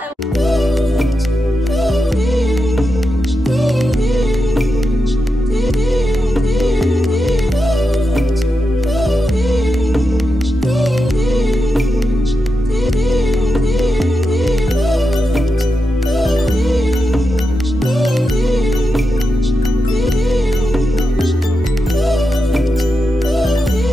y'all.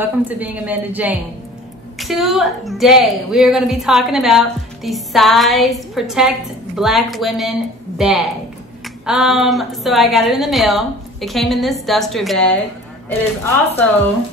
Welcome to Being Amanda Jane. Today, we are going to be talking about the CISE Protect Black Women bag. Um, so I got it in the mail. It came in this duster bag. It is also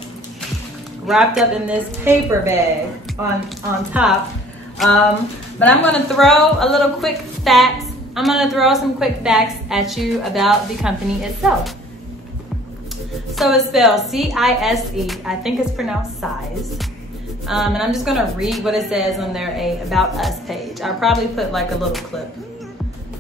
wrapped up in this paper bag on on top. Um, but I'm going to throw a little quick facts. I'm going to throw some quick facts at you about the company itself. So it's spelled C-I-S-E. I think it's pronounced size. Um, and I'm just gonna read what it says on their a About Us page. I'll probably put like a little clip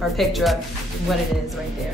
or picture of what it is right there.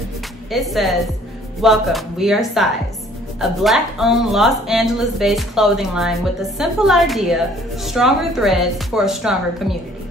It says, welcome, we are CISE, a black-owned Los Angeles-based clothing line with the simple idea, stronger threads for a stronger community.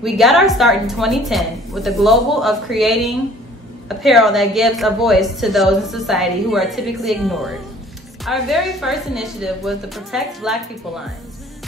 We got our start in 2010 with the global of creating apparel that gives a voice to those in society who are typically ignored. Our very first initiative was the Protect Black People line.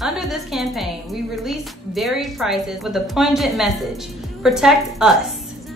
Under this campaign, we released varied prices with a poignant message, protect us.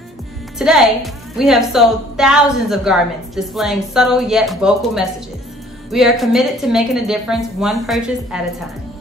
Today, we have sold thousands of garments displaying subtle yet vocal messages. We are committed to making a difference one purchase at a time.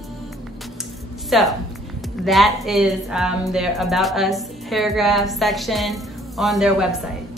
So, that is um, their About Us paragraph section on their website.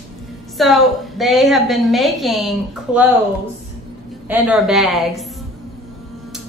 So they have been making clothes and or bags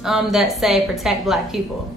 um, that say protect black people.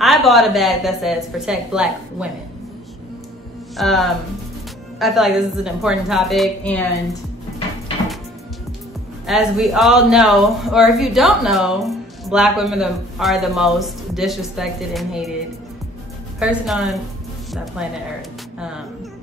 I bought a bag that says protect black women. Um, I feel like this is an important topic and as we all know, or if you don't know, black women are the most disrespected and hated person on that planet Earth. Um,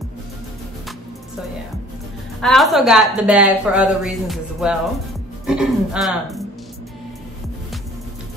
so yeah. I also got the bag for other reasons as well. um,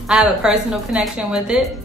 I have a personal connection with it.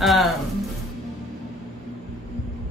Um,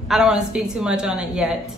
I don't want to speak too much on it yet.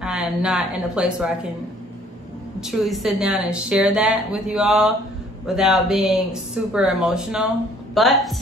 I'm not in a place where I can truly sit down and share that with you all without being super emotional. But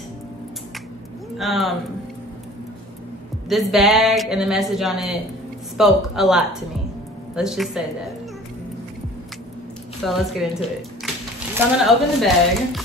um, this bag and the message on it spoke a lot to me. Let's just say that. So let's get into it. So I'm gonna open the bag.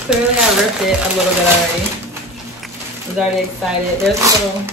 Clearly I ripped it a little bit already. I was already excited. There's a little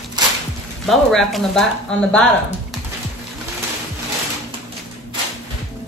bubble wrap on the, on the bottom.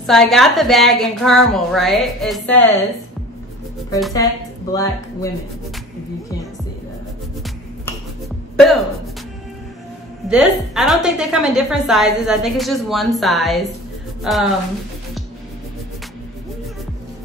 So I got the bag in caramel, right? It says, protect black women, if you can't see that. Boom. This, I don't think they come in different sizes. I think it's just one size. Um,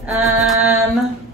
um,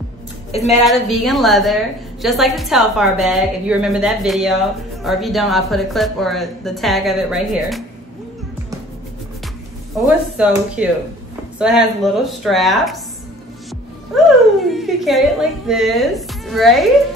it's made out of vegan leather, just like the Telfar bag, if you remember that video. Or if you don't, I'll put a clip or the tag of it right here. Oh, it's so cute. So it has little straps. Ooh, you can carry it like this, right?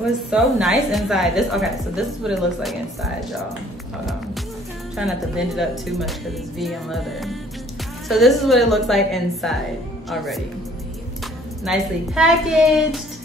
Was so nice inside. This okay, so this is what it looks like inside, y'all. Hold on. Try not to bend it up too much because it's vegan leather. So this is what it looks like inside already. Nicely packaged.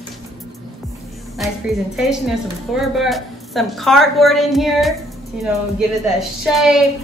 Nice presentation. There's some cardboard, some cardboard in here. You know, give it that shape.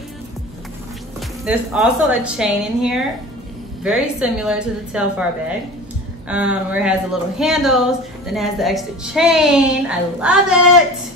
There's also a chain in here, very similar to the Telfar bag, um, where it has the little handles, then it has the extra chain. I love it.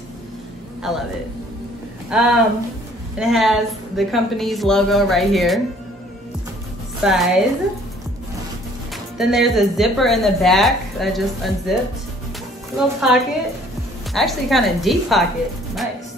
I love it. Um, it has the company's logo right here, CISE. Then there's a zipper in the back that I just unzipped. A little pocket, actually kind of deep pocket, nice.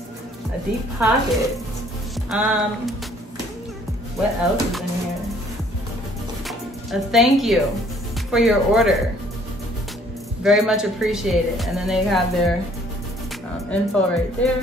A deep pocket. Um, what else is in here? A thank you for your order. Very much appreciated. And then they have their um, info right there.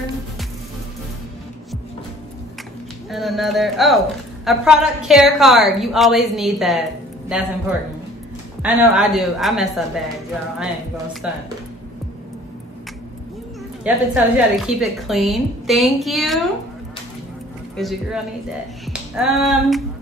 And another, oh, A product care card. You always need that. That's important. I know I do. I mess up bags, y'all. I ain't gonna stunt. Yep, it tells you how to keep it clean. Thank you. Because your girl needs that. Um,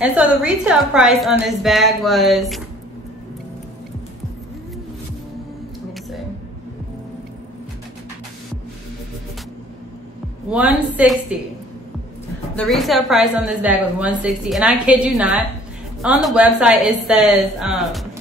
and so the retail price on this bag was, 160. The retail price on this bag was 160 and I kid you not, on the website it says, um,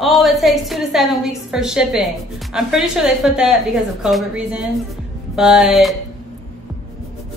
oh, it takes two to seven weeks for shipping. I'm pretty sure they put that because of COVID reasons, but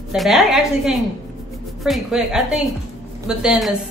the bag actually came pretty quick. I think within this,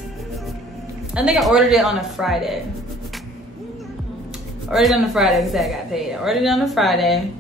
I think I ordered it on a Friday. Ordered on a Friday because I got paid. I ordered it on a Friday.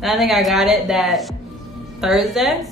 And I think I got it that Thursday.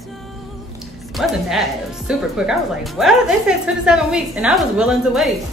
Wasn't bad. It was super quick. I was like, well, they said two to seven weeks. And I was willing to wait.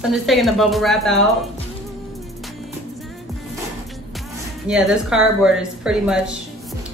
So I'm just taking the bubble wrap out. Yeah, this cardboard is pretty much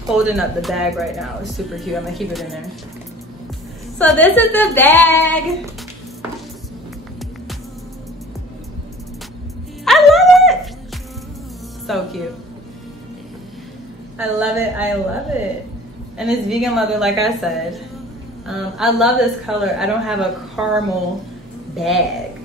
holding up the bag right now. It's super cute. I'm gonna keep it in there. So this is the bag. I love it. So cute. I love it, I love it. And it's vegan leather, like I said. Um, I love this color. I don't have a caramel bag.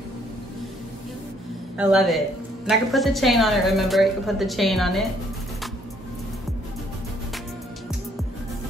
I love it. And I can put the chain on it, remember? You can put the chain on it.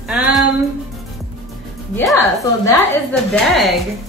Um, yeah, so that is the bag.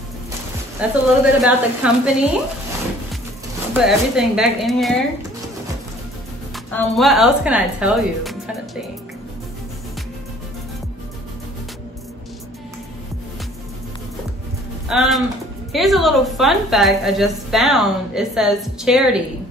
That's a little bit about the company. I'll put everything back in here. Um, what else can I tell you? Think. Um, here's a little fun fact I just found. It says charity.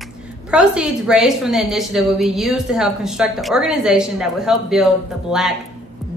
Proceeds raised from the initiative will be used to help construct the organization that will help build the Black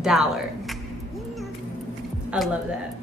dollar. I love that.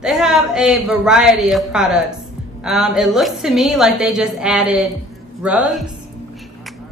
They have a variety of products. Um, it looks to me like they just added rugs.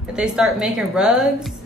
If they start making rugs,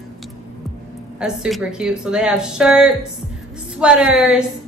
that's super cute. So they have shirts, sweaters,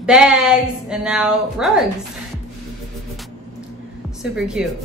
bags, and now rugs. Super cute.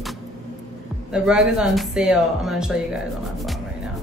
The rug is on sale. I'm gonna show you guys on my phone right now.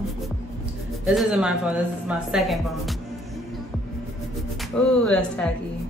This isn't my phone, this is my second phone. Ooh, that's tacky.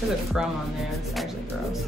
There's a crumb on there. It's actually gross,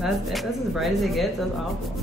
that's that's as bright as it gets. That's awful.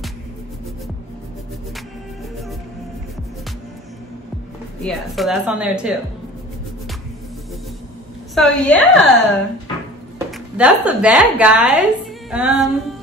Yeah, so that's on there too. So yeah, that's the bag, guys. Um,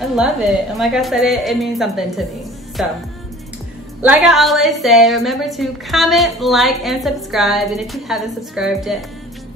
I love it, and like I said, it, it means something to me. So. Like I always say, remember to comment, like, and subscribe. And if you haven't subscribed yet,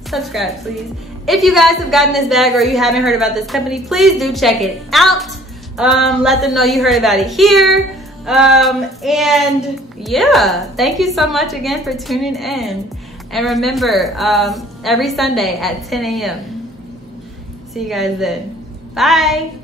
subscribe, please. If you guys have gotten this bag or you haven't heard about this company, please do check it out. Um, let them know you heard about it here. Um, and yeah, thank you so much again for tuning in. And remember, um, every Sunday at 10 a.m. See you guys then. Bye.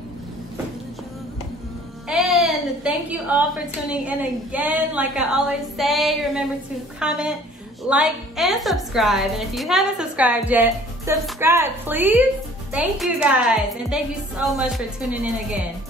And thank you all for tuning in again. Like I always say, remember to comment, like, and subscribe. And if you haven't subscribed yet, subscribe, please. Thank you guys. And thank you so much for tuning in again.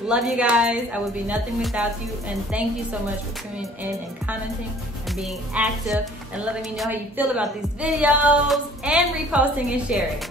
Love you guys. I would be nothing without you. And thank you so much for tuning in and commenting and being active and letting me know how you feel about these videos and reposting and sharing.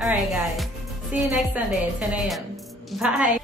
All right, guys. See you next Sunday at 10 a.m. Bye.